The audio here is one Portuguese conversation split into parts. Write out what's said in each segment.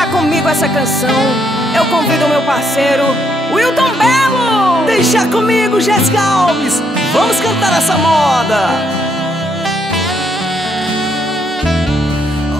cantar comigo essa canção, eu convido meu parceiro, Wilton Belo! Deixa comigo, Jéssica Alves! Vamos cantar essa moda!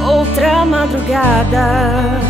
Outra madrugada,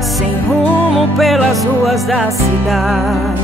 sem rumo pelas ruas da cidade.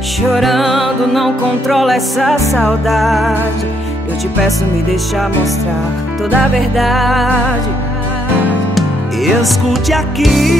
Chorando, não controla essa saudade. Eu te peço, me deixa mostrar toda a verdade. Escute aqui,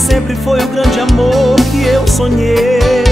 sempre foi o grande amor que eu sonhei.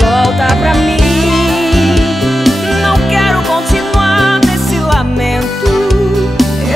Volta pra mim, não quero continuar nesse lamento.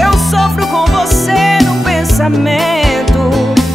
Eu sofro com você no pensamento.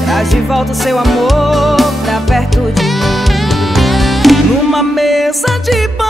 Traz de volta o seu amor pra perto de mim. Numa mesa de bar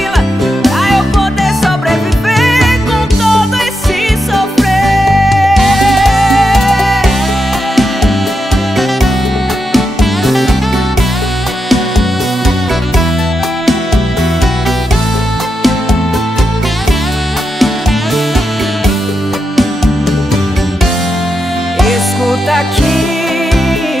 Escuta aqui,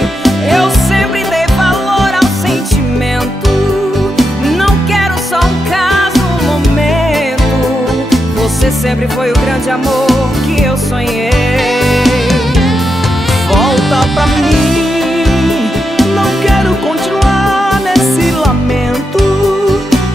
eu sempre dei valor ao sentimento. Não quero só um caso, um momento. Você sempre foi o grande amor que eu sonhei. Volta pra mim Não quero continuar nesse lamento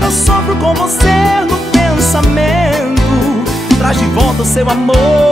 Eu sofro com você no pensamento Traz de volta o seu amor